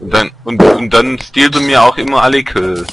Und dann, und, und dann stiehlt du mir auch immer alle Kills.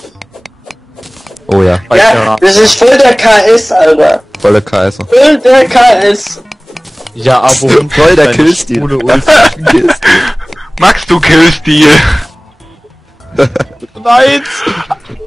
Oh ja, Ja, das ist voll der KS, Alter. voller Kaiser. Voll der KS. Ja, aber Voll der Killstil. schwule Magst du Killstil? Nein!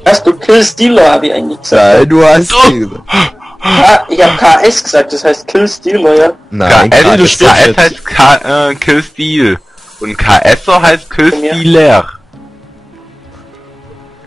Hast du Killstealer, hab ich eigentlich gesagt. Nein, du hast Oh. gesagt. Ich hab KS gesagt, das heißt Killstealer, ja. Nein, KS, KS. KS heißt K äh, Killstil. Und KSer heißt Killstealer.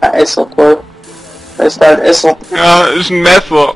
KS, voll. Das ist halt Esser. Ja, ist ein Messer.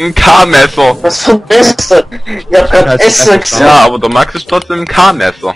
Ein K-Messer. Was für ein Messer? Ich hab grad Esser Messer, gesagt. Ja, aber der Max ist trotzdem ein K-Messer.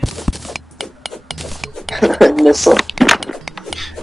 Messer.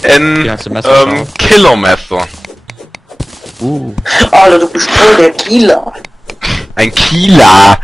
Ein heißt der Messer? ähm, Killermesser. Uh. Alter, du bist voll der Kieler. Ein Kieler.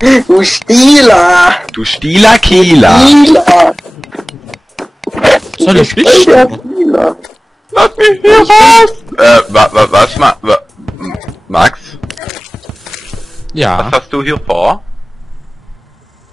Du Stieler. Du Stieler Kieler. Kieler. Soll ich? Kieler. Lass mich hier raus! Äh, wa, wa, was, ma, wa, Max? Ja. Was hast du hier vor?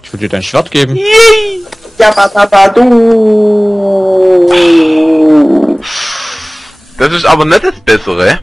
Ich würde dir dein Schwert geben. Ja, ba, ba, ba, du. Das ist aber nicht das Bessere.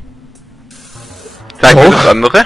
Zeig mir Doch. das andere.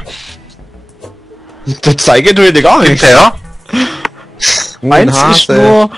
Das zeige du dir gar Gib's nicht. her. Eins ist nur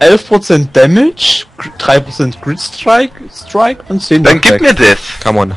11% Damage, 3% Grid Strike, Strike und 10 Dann gib mir das. Come on.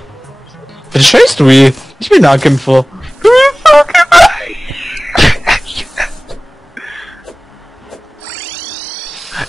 Was scheißt du, wie? Ich bin Nahkämpfer.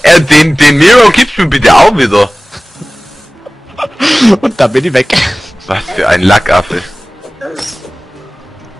Äh, den, den Miro gibst mir bitte auch wieder. Und dann bin ich weg. Was für ein Lackaffe.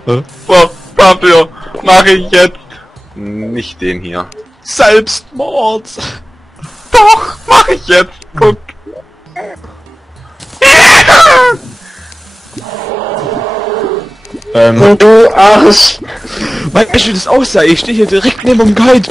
Hä? Dafür mache ich jetzt? Nicht den hier. Selbstmord. Doch, mache ich jetzt. Guck. Ähm, Und du Arsch. weißt du, wie das aussah? Ich stehe hier direkt neben dem Guide.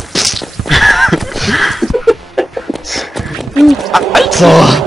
Alter!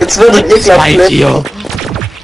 Jetzt wird es ekelhaft, Bei ne? dir!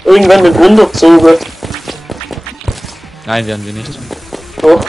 Irgendwann mit Wunderzoge. Nein, werden wir nicht. Doch.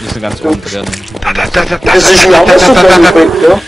Die sind ganz unten werden. Da, da, da, da, da, Das ist auch da, so da, da, da, ja?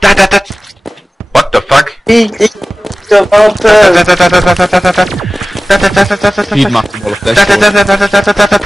da, da, da. What the fuck? Ich, ich, Da, da, da, da, da, da, da, da, da. Da, da, da, da, da, da, Speed da. macht Da, da, da, da, da, da, da, da, da, da,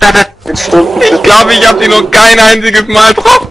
da, da. Ich glaube, ich habe die noch kein einziges Mal getroffen.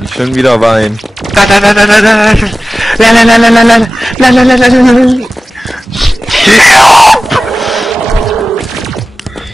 Nicht schon wieder weinen.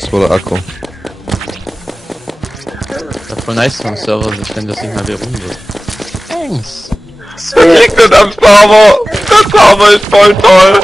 Das war der Akku. ist voll nice vom Server, wenn das nicht mal wieder rum wird. Thanks. Es liegt nicht am Server. Der Server ist voll toll.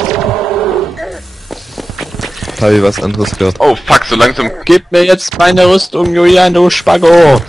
Habe ich was anderes gehört. Oh fuck, so langsam. Gib mir jetzt meine Rüstung, Julian, du Spago.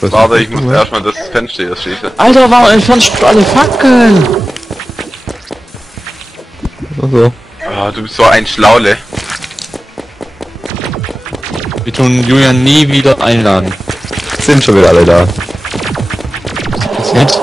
Was Warte, ich muss erstmal das Fenster hier schließen. Alter, warum entfernst du alle Fackeln? Ach. Ah, du bist so ein Schlaule. Wir tun Julian nie wieder einladen. Sind schon wieder alle da. Ist nett.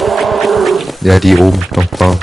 Ja, die oben noch paar.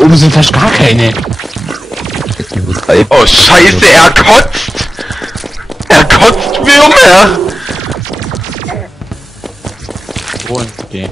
Oben sind fast gar keine. Oh scheiße, er kotzt! Er kotzt Würmer! Oh, okay.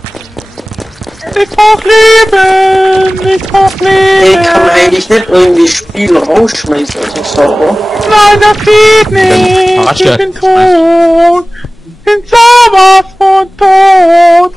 Ich brauch Leben! Ich brauch Ey, Leben! kann man eigentlich nicht irgendwie Spiele rausschmeißen aus dem Server? Nein, das geht nicht! Ich bin tot! Ich bin sowas von tot!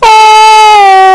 Oh.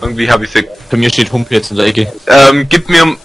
Irgendwie habe ich sie. Bei mir steht Hump jetzt in der Ecke. Ähm, gib mir.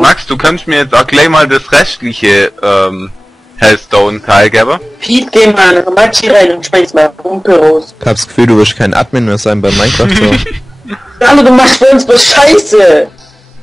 Max, du kannst mir jetzt auch gleich mal das restliche, ähm, Hellstone-Teil geben. Piet, geh mal in Hamachi rein und schmeiß mal Pumpe raus. Ich hab's Gefühl, du wirst kein Admin mehr sein bei Minecraft. So. Alter, du machst für uns was Scheiße!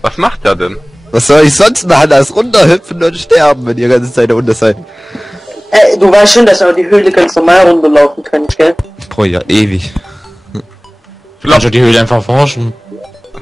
Was macht er denn? Was soll ich sonst machen als runterhüpfen und sterben, wenn ihr ganze Zeit da unter seid? Ey, du weißt schon, dass du auch die Höhle ganz normal runterlaufen kannst, gell? Boah, ja, ewig. Kannst du die Höhle einfach forschen?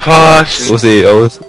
Was? So sehe ich aus.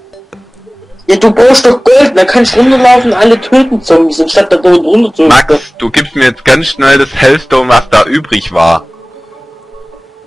Ja, du brauchst doch Gold, da kannst du runterlaufen und alle töten Zombies, anstatt da dort runter zu Max, du gibst mir jetzt ganz schnell das Hellstone, was da übrig war.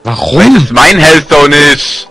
Weil Warum? das mein Hellstone ist.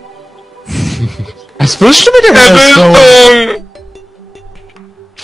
Was willst du mit dem Hellstone? Hellstone!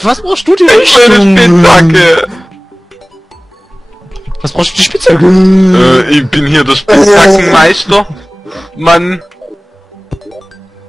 Was brauchst du die Ich will eine Spitzhacke. Was brauchst du die Spitzhacke? Äh, ich bin hier der Spitzhackenmeister. Mann.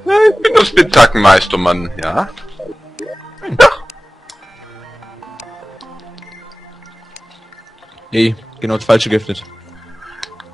Ja, ich bin der Spitzhackenmeister, Mann, ja. Nee, genau das falsche geöffnet.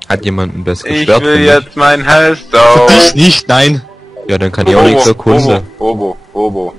Hat jemand ein besseres Ich Schwert will für mich? jetzt mein Hellstone. Dich nicht, nein. Ja, dann kann ich auch nichts erkunden. Bobo, Bobo,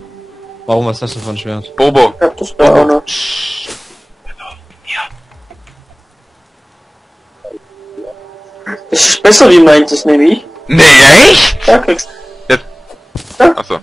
Warum, was hast du für ein Schwert? Bobo. Ich hab das da auch noch. Das ist besser wie meint es nämlich. Nee, echt? Da kriegst Achso.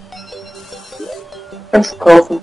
Kannst du kaufen.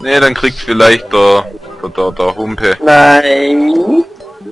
Nee, dann kriegt vielleicht der, der, der, der Humpe. Nein.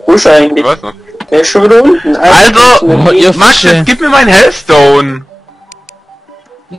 Wo ist er Ich eigentlich? weiß noch. Der ist schon wieder unten. Also, Oh, ihr Max, jetzt gib mir mein Hellstone.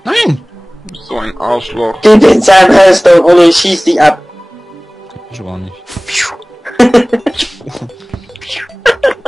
Nein. So ein Arschloch. Gib den seinen Hellstone oder ich schieß dich ab. Ich aber nicht.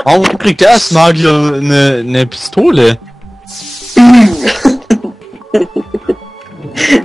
Warum kriegt der Magier eine, eine Pistole?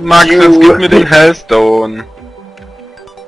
Max, jetzt gib mir den Hellstone.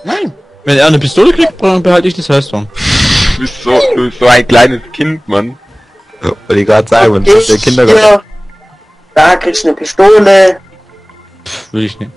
Nein. Wenn er eine Pistole kriegt, dann behalte ich das Heilstone. Du bist so, du bist so ein kleines Kind, Mann. Wollte ich gerade sagen, und der Kindergarten. hier, da kriegst du eine Pistole. Will ich nicht.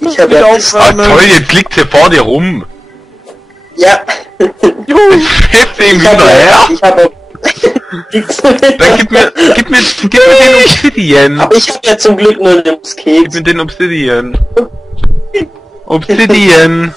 Ich hab ja Ah, toll, jetzt liegt sie vor dir rum. ja. Jetzt ihm hinterher. ja, ich hab auch, Dann gib mir, gib mir, gib mir den Obsidian. Aber ich hab ja zum Glück nur den Gib Keks. mir den Obsidian. Obsidian.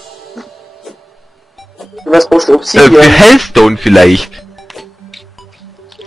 Was brauchst du Äh, für Obsidian? Hellstone vielleicht.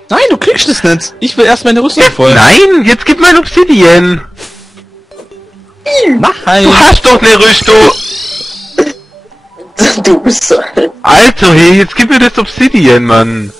Nein, du kriegst es nicht. Ich will erst meine Rüstung voll. Nein, jetzt gib mir ein Obsidian. Nein. Du hast doch eine Rüstung. Du bist so. Alter, hey, jetzt gib mir das Obsidian, Mann.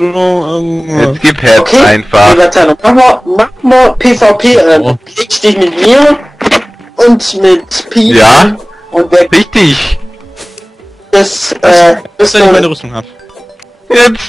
Ähm, Jetzt gib Herz Okay, einfach. Jonathan, mach mal, mach mal PvP an. Oh. Kriegst dich mit mir und mit Pete. Ja. Und wer Richtig. das, äh, Bis das ich meine Rüstung hab. Jetzt,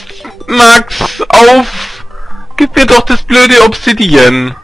Max, auf. Gib mir doch das blöde Obsidian.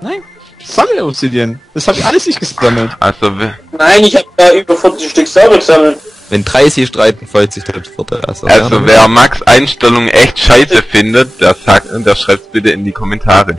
Nein. Sammel Obsidian. Das habe ich alles nicht gesammelt. Also, Nein, ich habe da über 40 Stück sauber gesammelt. Wenn 30 streiten, freut sich der vierte Erster. also wer Max Einstellung echt scheiße findet, der sagt, der schreibt's bitte in die Kommentare.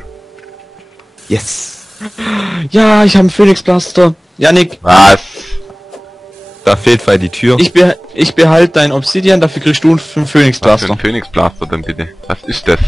Yes! Ja, ich habe einen Phoenix Blaster. Janik, Was? Da fehlt weil die Tür. ich, beh ich behalte dein Obsidian, dafür kriegst du einen Phoenix Was für Blaster. ein Phoenix Blaster denn bitte? Was ist das?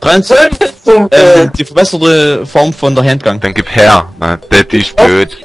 23, Zum, äh, ähm, die verbesserte Form von der Handgang. Dann gib her. Na, die, die ist blöd.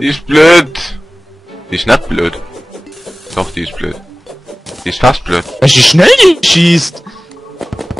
Die ist blöd. Die ist nicht blöd. Doch, die ist blöd. Die ist fast blöd. Weißt du, wie schnell die schießt?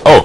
Oh.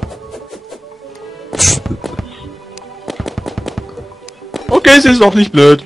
Okay, sie ist auch nicht blöd.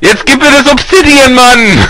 Jetzt gib mir das Obsidian, Mann!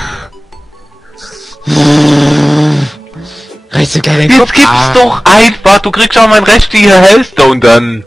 Reiß dir gleich den Jetzt Kopf gib's ab. doch einfach. Du kriegst auch mein restlicher Hellstone dann.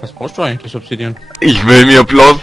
Was brauchst du eigentlich, Obsidian? Ich will mir bloß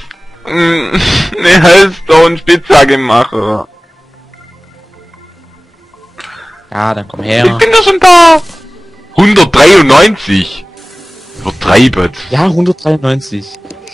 mm, eine Hellstone Spitzhacke. Ja, dann komm Ich her. bin doch schon da. 193. Übertreibet. Ja, 193.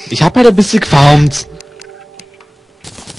Ich hab halt ein bisschen gefarmt.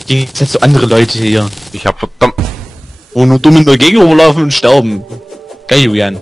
Gegen jetzt so andere Leute hier. Ich hab verdammt. Wo nur dumm in der Gegend rumlaufen und sterben. Geil, Julian.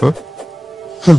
Hä? Äh,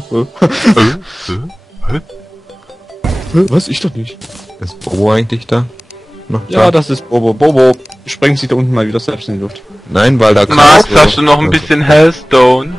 Was? Ich doch nicht. Ist Bobo eigentlich da? Noch Ja, da? das ist Bobo. Bobo sprengt sich da unten mal wieder selbst in die Luft. Nein, weil da Max, so- hast du noch ein bisschen Hellstone?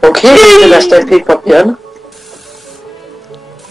Okay, ich will das dein an.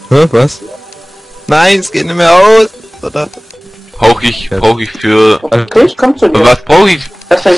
Hä, was? Nein, es geht nicht mehr aus! Verdammt. Brauch ich, Ja. brauch ich für, Okay, ich komm zu dir. was brauch ich,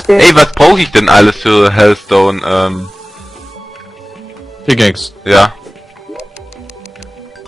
ey, was brauch ich denn alles für Hellstone, ähm, Pickaxe. ja,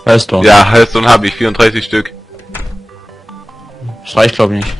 Hellstone. ja, Hellstone habe ich, 34 Stück. Das reicht, glaube ich, nicht.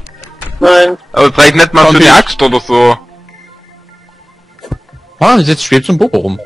Nein. Aber es reicht nicht mal Komm, für ich- Axt oder so. Ah, jetzt schwebt so ein Bobo rum.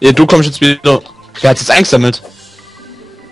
Ja, du kommst jetzt wieder. Wer hat jetzt eingesammelt?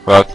Was?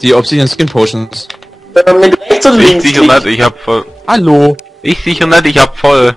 Die Obsidian Skin Potions. Man mit rechts rechts oder Ich links? sicher nicht, ich hab voll. Hallo. Ich sicher nicht, ich hab voll.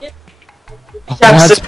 Ach, er das- hat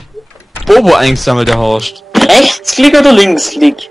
Bobo eingesammelt, der Horst. Rechtsklick oder Linksklick?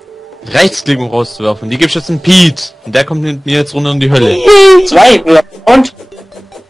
Rechtsklick, um rauszuwerfen. Die gibt's jetzt in Pete. Und der kommt mit mir jetzt runter in die Hölle. Zwei. Und?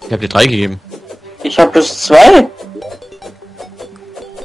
Ich hab dir drei gegeben. Ich habe bloß zwei.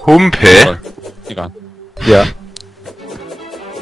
Humpe. Egal. Ja.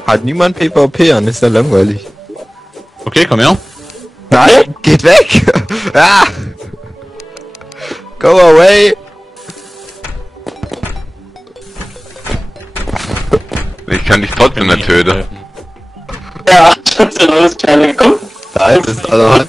Hat niemand PvP an, ist ja langweilig. Okay, komm her. Nein, geht weg! ah! Go away! Ich kann dich trotzdem nicht töten. Ja, was ist denn los, Kleine? Komm. Da ist es also.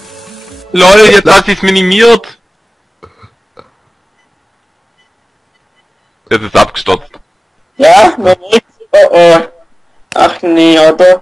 LOL, jetzt hat sie's minimiert. Jetzt ist abgestürzt. Ja, man merkt. Oh oh. Ach nee, oder?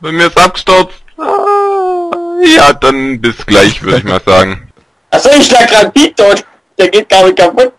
Bei mir ist abgestürzt. Ah, Ja, dann bis gleich, würde ich mal sagen. Achso, ich schlag grad Pete tot. Der geht gar nicht kaputt.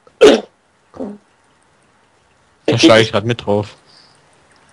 Da steige ich grad mit drauf.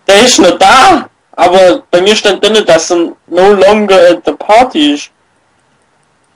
der ist noch da. Aber bei mir stand drin, dass er no longer at the party ist.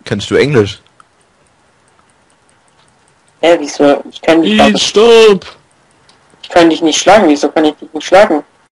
Kennst du Englisch? Hä, wieso? Ich kann dich, stopp! ich kann dich nicht schlagen. Wieso kann ich dich nicht schlagen?